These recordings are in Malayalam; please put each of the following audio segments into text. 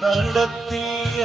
നടത്തിയ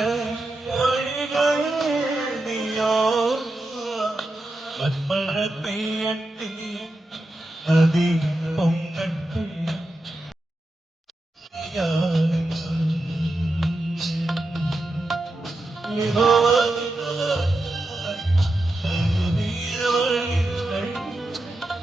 മന്മഴ പെയ്യട്ടെ നദി പൊങ്ങട്ടെ.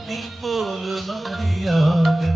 നീ പോലും അറിയാതെ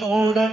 മൂടൻ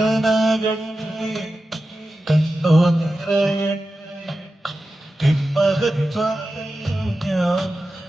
പീഡിതനാകട്ടെ കണ്ടോ നിറയട്ടെ മഹത്വം ഞാൻ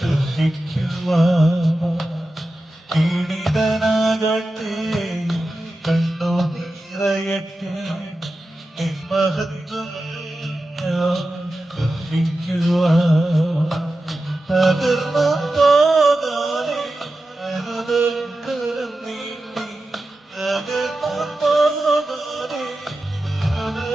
ദർശിക്കുവാൻ പീഡിതനാകട്ടെ കണ്ടോ നിറയട്ടെ മഹത്വം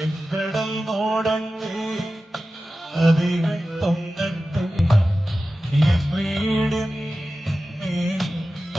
എങ്കടൽ ഓടട്ടെ നദികൾ പൊങ്ങട്ടെ വീടിൻ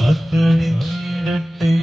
അത്തടിച്ചിടട്ടെ ഞങ്ങൾ